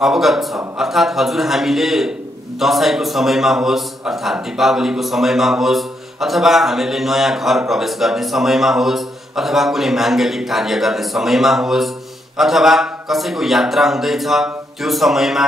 अवगत छ। अर्थात् हजुर हामीले दसैँको समयमा होस् अर्थात् दीपावलीको समयमा होस् अथवा हामीहरूले नयाँ घर प्रवेश गर्ने समयमा होस् अथवा कुनै माङ्गलिक कार्य गर्ने समयमा होस् अथवा कसैको यात्रा हुँदैछ त्यो समयमा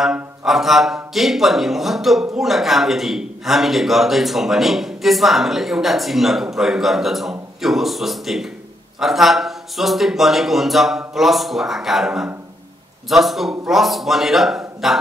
अर्थात् केही पनि महत्त्वपूर्ण काम यदि हामीले गर्दैछौँ भने त्यसमा हामीले एउटा चिन्हको प्रयोग गर्दछौँ। त्यो हो स्वस्तिक। अर्थात् स्वस्तिक बनेको हुन्छ प्लसको आकारमा। जसको प्लस बनेर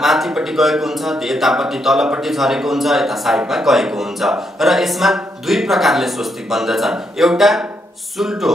माथिपट्टि गएको हुन्छ यतापट्टि तलपट्टि झरेको हुन्छ यता साइडमा गएको हुन्छ। र यसमा दुई प्रकारले स्वस्तिक बन्दछन्। एउटा सुल्टो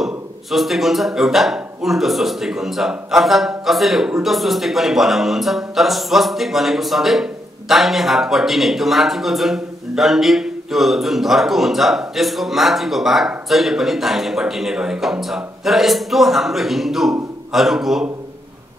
स्वस्तिक हुन्छ एउटा उल्टो स्वस्तिक हुन्छ। अर्थात् कसैले उल्टो स्वस्तिक पनि बनाउनुहुन्छ तर स्वस्तिक भनेको सधैँ दाहिने हातपट्टि नै। त्यो माथिको जुन डन्डी त्यो जुन धर्को हुन्छ त्यसको माथिको भाग जहिले पनि दाहिनेपट्टि नै रहेको हुन्छ। तर यस्तो हाम्रो हिन्दूहरूको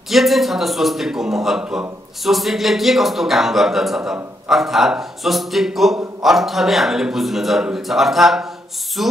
के चाहिँ छ त स्वस्तिकको महत्त्व? स्वस्तिकले के कस्तो काम गर्दछ त? अर्थात् स्वस्तिकको अर्थ नै हामीले बुझ्नु जरुरी छ। अर्थात् सु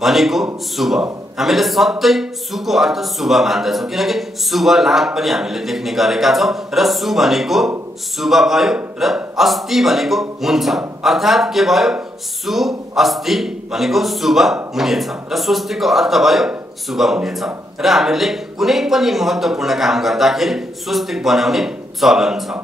भनेको शुभ। हामीले सधैँ सुको अर्थ शुभ मान्दछौँ। किनकि शुभ लाभ पनि हामीले देख्ने गरेका छौँ र सु भनेको शुभ भयो र अस्ति भनेको हुन्छ। अर्थात् के भयो? सु अस्ति भनेको शुभ हुनेछ र स्वस्तिको अर्थ भयो शुभ हुनेछ। र हामीले कुनै पनि महत्त्वपूर्ण काम गर्दाखेरि स्वस्तिक बनाउने चलन छ।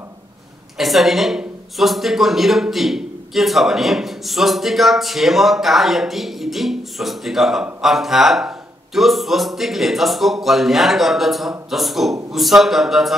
यसरी नै स्वस्तिकको निरुक्ति के छ भने स्वस्तिक क्षेम कायति इति स्वस्तिक। अर्थात् त्यो स्वस्तिकले जसको कल्याण गर्दछ जसको कुशल गर्दछ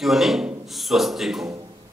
त्यो नै स्वस्तिक हो।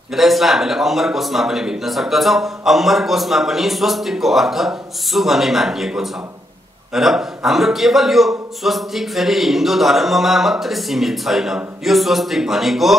र यसलाई हामीले अमर कोषमा पनि भेट्न सक्दछौँ। अमर कोषमा पनि स्वस्तिकको अर्थ शुभ नै मानिएको छ। र हाम्रो केवल यो स्वस्तिक फेरि हिन्दू धर्ममा मात्रै सीमित छैन। यो स्वस्तिक भनेको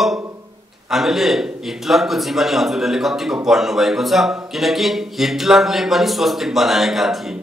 हामीले हिटलरको जीवनी हजुरहरूले कतिको पढ्नु भएको छ किनकि हिटलरले पनि स्वस्तिक बनाएका थिए।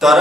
तर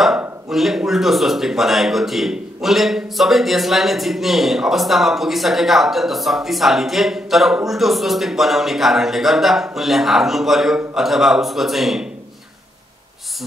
उनले उल्टो स्वस्तिक बनाएको थिए। उनले सबै देशलाई नै जित्ने अवस्थामा पुगिसकेका अत्यन्त शक्तिशाली थिए तर उल्टो स्वस्तिक बनाउने कारणले गर्दा उनले हार्नु पर्यो अथवा उसको चाहिँ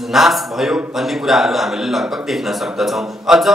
नाश भयो भन्ने कुराहरू हामीले लगभग देख्न सक्दछौँ। अझ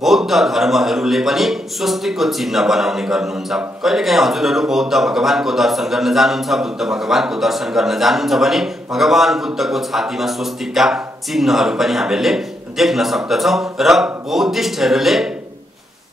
बौद्ध धर्महरूले पनि स्वस्तिकको चिन्ह बनाउने गर्नुहुन्छ। कहिलेकाहीँ हजुरहरू बौद्ध भगवान्को दर्शन गर्न जानुहुन्छ बुद्ध भगवान्को दर्शन गर्न जानुहुन्छ भने भगवान् बुद्धको छातीमा स्वस्तिकका चिन्हहरू पनि हामीले देख्न सक्दछौँ र बौद्धिस्टहरूले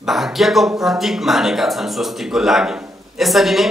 भाग्यको प्रतीक मानेका छन् स्वस्तिकको लागि। यसरी नै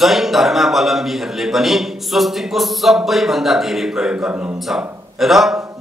जैन धर्मावलम्बीहरूले पनि स्वस्तिकको सबैभन्दा धेरै प्रयोग गर्नुहुन्छ। र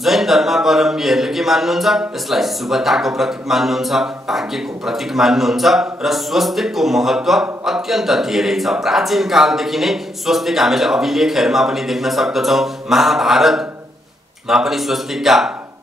जैन धर्मावलम्बीहरूले के मान्नुहुन्छ? यसलाई शुभताको प्रतीक मान्नुहुन्छ भाग्यको प्रतीक मान्नुहुन्छ र स्वस्तिकको महत्त्व अत्यन्त धेरै छ। प्राचीन कालदेखि नै स्वस्तिक हामीले अभिलेखहरूमा पनि देख्न सक्दछौँ। महाभारतमा पनि स्वस्तिकका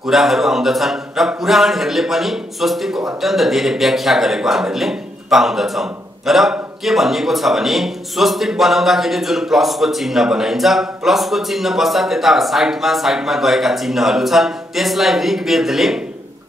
कुराहरू आउँदछन् र पुराणहरूले पनि स्वस्तिकको अत्यन्त धेरै व्याख्या गरेको हामीहरूले पाउँदछौँ। र के भनिएको छ भने स्वस्तिक बनाउँदाखेरि जुन प्लसको चिन्ह बनाइन्छ प्लसको चिन्ह पश्चात यता साइडमा साइडमा गएका चिन्हहरू छन् त्यसलाई ऋग्वेदले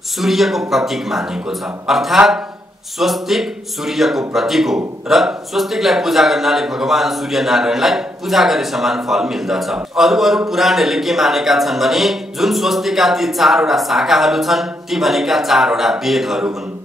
सूर्यको प्रतीक मानेको छ। अर्थात् स्वस्तिक सूर्यको प्रतीक हो र स्वस्तिकलाई पूजा गर्नाले भगवान् सूर्य नारायणलाई पूजा गरे समान फल मिल्दछ। अरू अरू पुराणहरूले के मानेका छन् भने जुन स्वस्तिका ती चारवटा शाखाहरू छन् ती भनेका चारवटा वेदहरू हुन्।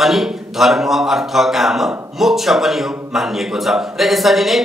अनि धर्म अर्थ काम मोक्ष पनि हो मानिएको छ। र यसरी नै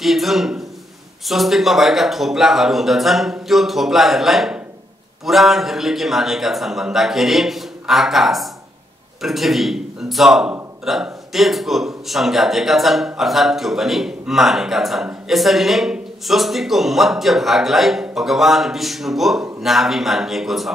ती जुन स्वस्तिकमा भएका थोप्लाहरू हुँदछन् त्यो थोप्लाहरूलाई पुराणहरूले के मानेका छन् भन्दाखेरि आकाश पृथ्वी जल र तेजको संज्ञा दिएका छन् अर्थात् त्यो पनि मानेका छन्। यसरी नै स्वस्तिकको मध्य भागलाई भगवान् विष्णुको नाभि मानिएको छ।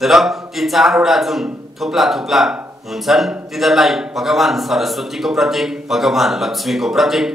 र ती चारवटा जुन थोप्ला थोप्ला हुन्छन्। तिनीहरूलाई भगवान् सरस्वतीको प्रतीक भगवान् लक्ष्मीको प्रतीक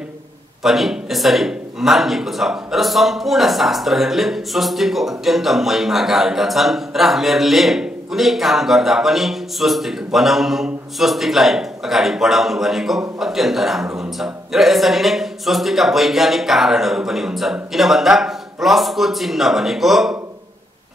पनि यसरी मानिएको छ। र सम्पूर्ण शास्त्रहरूले स्वस्तिकको अत्यन्त महिमा गाएका छन् र हामीहरूले कुनै काम गर्दा पनि स्वस्तिक बनाउनु स्वस्तिकलाई अगाडि बढाउनु भनेको अत्यन्त राम्रो हुन्छ। र यसरी नै स्वस्तिकका वैज्ञानिक कारणहरू पनि हुन्छन्। किन भन्दा प्लसको चिन्ह भनेको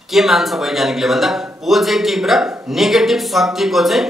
के मान्छ वैज्ञानिकले भन्दा पोजिटिभ र नेगेटिभ शक्तिको चाहिँ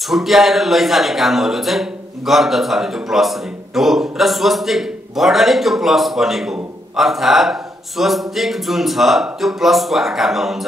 छुट्याएर लैजाने कामहरू चाहिँ गर्दछ अरे त्यो प्लसले। हो? र स्वस्तिकबाट नै त्यो प्लस बनेको हो। अर्थात् स्वस्तिक जुन छ त्यो प्लसको आकारमा हुन्छ।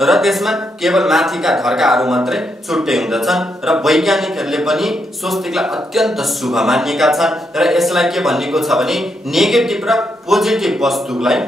र त्यसमा केवल माथिका धर्काहरू मात्रै छुट्टै हुँदछन् र वैज्ञानिकहरूले पनि स्वस्तिकलाई अत्यन्त शुभ मानिएका छन्। र यसलाई के भनिएको छ भने नेगेटिभ र पोजिटिभ वस्तुलाई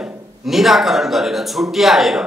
निराकरण गरेर छुट्याएर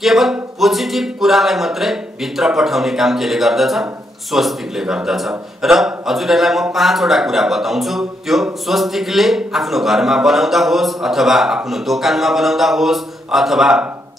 केवल पोजिटिभ कुरालाई मात्रै भित्र पठाउने काम केले गर्दछ? स्वस्तिकले गर्दछ। र हजुरहरूलाई म पाँचवटा कुरा बताउँछु। त्यो स्वस्तिकले आफ्नो घरमा बनाउँदा होस् अथवा आफ्नो दोकानमा बनाउँदा होस् अथवा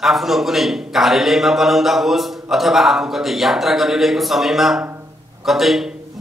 आफ्नो कुनै कार्यालयमा बनाउँदा होस् अथवा आफू कतै यात्रा गरिरहेको समयमा कतै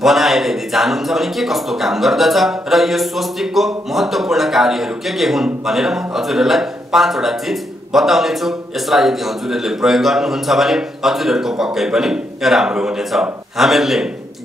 बनाएर यदि जानुहुन्छ भने के कस्तो काम गर्दछ र यो स्वस्तिकको महत्त्वपूर्ण कार्यहरू के के हुन् भनेर म हजुरहरूलाई पाँचवटा चिज बताउने छु। यसलाई यदि हजुरहरूले प्रयोग गर्नुहुन्छ भने हजुरहरूको पक्कै पनि राम्रो हुनेछ। हामीहरूले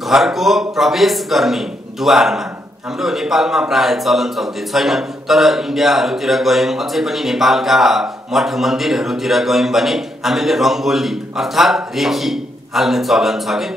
घरको प्रवेश गर्ने द्वारमा हाम्रो नेपालमा प्राय चलन चल्ती छैन तर इन्डियाहरूतिर गयौँ अझै पनि नेपालका मठ मन्दिरहरूतिर गयौँ भने हामीले रङ्गोली अर्थात् रेखी हाल्ने चलन छ कि?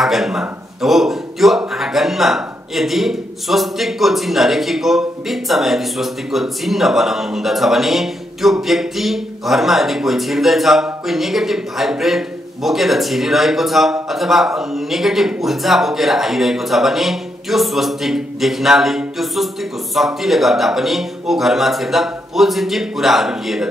आँगनमा। हो त्यो आँगनमा यदि स्वस्तिकको चिन्ह रेखीको बिचमा यदि स्वस्तिकको चिन्ह बनाउनु हुँदछ भने त्यो व्यक्ति घरमा यदि कोही छिर्दैछ कोही नेगेटिभ भाइब्रेट बोकेर छिरिरहेको छ अथवा नेगेटिभ ऊर्जा बोकेर आइरहेको छ भने त्यो स्वस्तिक देख्नाले त्यो स्वस्तिकको शक्तिले गर्दा पनि ऊ घरमा छिर्दा पोजिटिभ कुराहरू लिएर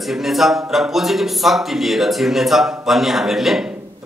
छिर्नेछ र पोजिटिभ शक्ति लिएर छिर्नेछ भन्ने हामीहरूले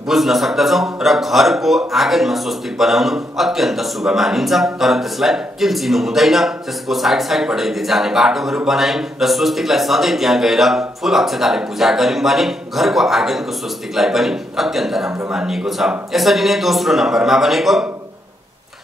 बुझ्न सक्दछौँ र घरको आँगनमा स्वस्तिक बनाउनु अत्यन्त शुभ मानिन्छ तर त्यसलाई किल्चिनु हुँदैन। त्यसको साइड साइडबाट यदि जाने बाटोहरू बनायौँ र स्वस्तिकलाई सधैँ त्यहाँ गएर फुल अक्षताले पूजा गऱ्यौँ भने घरको आँगनको स्वस्तिकलाई पनि अत्यन्त राम्रो मानिएको छ। यसरी नै दोस्रो नम्बरमा भनेको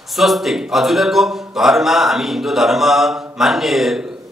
स्वस्तिक हजुरहरूको घरमा हामी हिन्दू धर्म मान्ने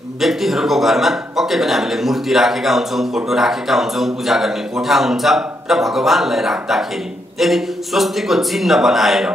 व्यक्तिहरूको घरमा पक्कै पनि हामीले मूर्ति राखेका हुन्छौँ फोटो राखेका हुन्छौँ पूजा गर्ने कोठा हुन्छ र भगवान्लाई राख्दाखेरि यदि स्वस्तिको चिन्ह बनाएर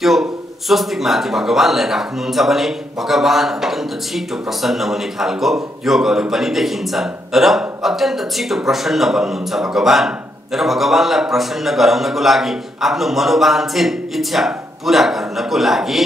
त्यो स्वस्तिकमाथि भगवान्लाई राख्नुहुन्छ भने भगवान् अत्यन्त छिटो प्रसन्न हुने खालको योगहरू पनि देखिन्छन् र अत्यन्त छिटो प्रसन्न बन्नुहुन्छ भगवान् र भगवान्लाई प्रसन्न गराउनको लागि आफ्नो मनोवाञ्छित इच्छा पुरा गर्नको लागि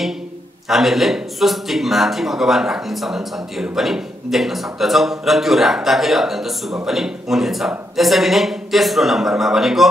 हामीहरूले स्वस्तिक माथि भगवान् राख्ने चलन चल्तीहरू पनि देख्न सक्दछौँ र त्यो राख्दाखेरि अत्यन्त शुभ पनि हुनेछ। त्यसरी नै तेस्रो नम्बरमा भनेको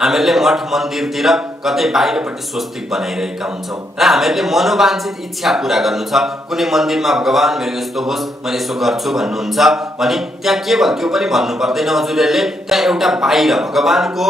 हामीहरूले मठ मन्दिरतिर कतै बाहिरपट्टि स्वस्तिक बनाइरहेका हुन्छौँ र हामीहरूले मनोवाञ्छित इच्छा पुरा गर्नु छ। कुनै मन्दिरमा भगवान् मेरो यस्तो होस् म यसो गर्छु भन्नुहुन्छ भने त्यहाँ केवल त्यो पनि भन्नु पर्दैन हजुरहरूले। त्यहाँ एउटा बाहिर भगवान्को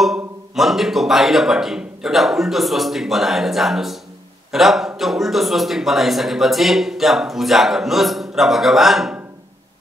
मन्दिरको बाहिरपट्टि एउटा उल्टो स्वस्तिक बनाएर जानुहोस्। र त्यो उल्टो स्वस्तिक बनाइसकेपछि त्यहाँ पूजा गर्नुहोस् र भगवान्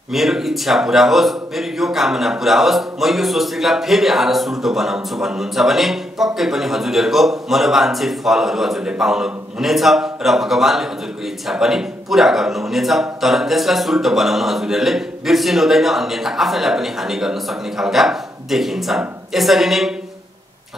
मेरो इच्छा पुरा होस् मेरो यो कामना पुरा होस् म यो स्वस्तिकलाई फेरि आएर सुल्टो बनाउँछु भन्नुहुन्छ भने पक्कै पनि हजुरहरूको मनोवाञ्छित फलहरू हजुरले पाउनु हुनेछ र भगवान्ले हजुरको इच्छा पनि पुरा गर्नुहुनेछ। तर त्यसलाई सुल्टो बनाउन हजुरहरूले बिर्सिनु हुँदैन अन्यथा आफैलाई पनि हानि गर्न सक्ने खालका देखिन्छ यसरी नै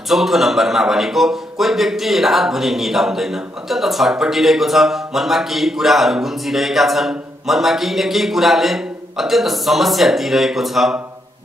चौथो नम्बरमा भनेको कोही व्यक्ति रातभरि निद आउँदैन। अत्यन्त छटपटिरहेको छ। मनमा केही कुराहरू गुन्जिरहेका छन्। मनमा केही न केही कुराले अत्यन्त समस्या दिइरहेको छ।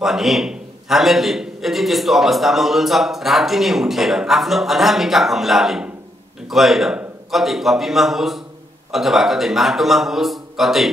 भने हामीहरूले यदि त्यस्तो अवस्थामा हुनुहुन्छ। राति नै उठेर आफ्नो अनामिका अम्लाले गएर कतै कपीमा होस् अथवा कतै माटोमा होस् कतै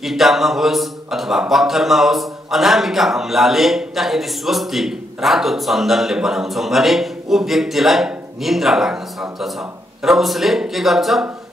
इटामा होस् अथवा पत्थरमा होस् अनामिका अम्लाले त्यहाँ यदि स्वस्तिक रातो चन्दनले बनाउँछौँ भने ऊ व्यक्तिलाई निन्द्रा लाग्न सक्दछ। र उसले के गर्छ?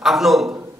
आफ्नो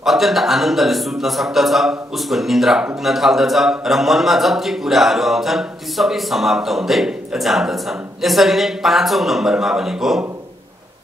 अत्यन्त आनन्दले सुत्न सक्दछ उसको निन्द्रा पुग्न थाल्दछ र मनमा जति कुराहरू आउँछन् ती सबै समाप्त हुँदै जाँदछन्। यसरी नै पाँचौँ नम्बरमा भनेको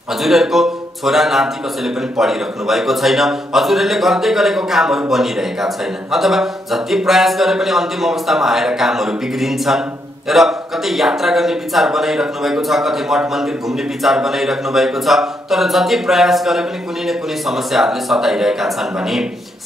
हजुरहरूको छोरा नाति कसैले पनि पढिराख्नु भएको छैन। हजुरहरूले गर्दै गरेको कामहरू बनिरहेका छैन अथवा जति प्रयास गरे पनि अन्तिम अवस्थामा आएर कामहरू बिग्रिन्छन्। र कतै यात्रा गर्ने विचार बनाइराख्नु भएको छ कतै मठ मन्दिर घुम्ने विचार बनाइराख्नु भएको छ तर जति प्रयास गरे पनि कुनै न कुनै समस्याहरूले सताइरहेका छन् भने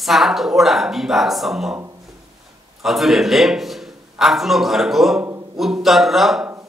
सातवटा बिहिबारसम्म हजुरहरूले आफ्नो घरको उत्तर र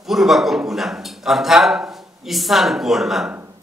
पूर्वको कुना अर्थात् ईशान कोणमा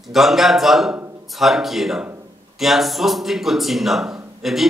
गङ्गा जल छर्किएर त्यहाँ स्वस्तिकको चिन्ह यदि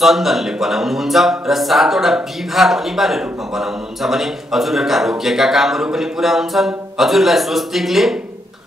चन्दनले बनाउनुहुन्छ र सातवटा विवाह अनिवार्य रूपमा बनाउनुहुन्छ भने हजुरहरूका रोकिएका कामहरू पनि पुरा हुन्छन्। हजुरलाई स्वस्तिकले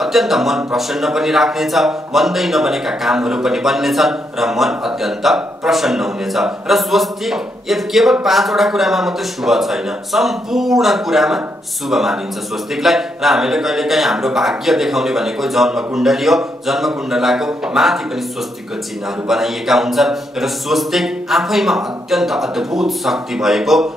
अत्यन्त मन प्रसन्न पनि राख्नेछ बन्दै नबनेका कामहरू पनि बन्नेछन् र मन अत्यन्त प्रसन्न हुनेछ। र स्वस्तिक यदि केवल पाँचवटा कुरामा मात्रै शुभ छैन सम्पूर्ण कुरामा शुभ मानिन्छ स्वस्तिकलाई। र हामीले कहिलेकाहीँ हाम्रो भाग्य देखाउने भनेको जन्म कुण्डली हो जन्म कुण्डलाको माथि पनि स्वस्तिकको चिन्हहरू बनाइएका हुन्छन्। र स्वस्तिक आफैमा अत्यन्त अद्भुत शक्ति भएको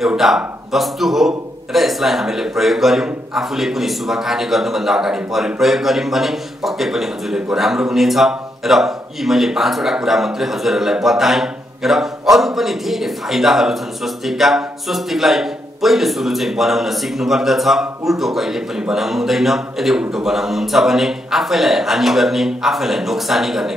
एउटा वस्तु हो। र यसलाई हामीले प्रयोग गऱ्यौँ। आफूले कुनै शुभ कार्य गर्नुभन्दा अगाडि प्रयोग गऱ्यौँ भने पक्कै पनि हजुरहरूको राम्रो हुनेछ। र यी मैले पाँचवटा कुरा मात्रै हजुरहरूलाई बताएँ। र अरू पनि धेरै फाइदाहरू छन् स्वस्तिकका। स्वस्तिकलाई पहिलो सुरु चाहिँ बनाउन सिक्नुपर्दछ उल्टो कहिले पनि बनाउनु हुँदैन। यदि उल्टो बनाउनुहुन्छ भने आफैलाई हानि गर्ने आफैलाई नोक्सानी गर्ने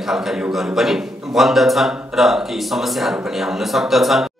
खालका योगहरू पनि बन्दछन् र केही समस्याहरू पनि आउन सक्दछन्।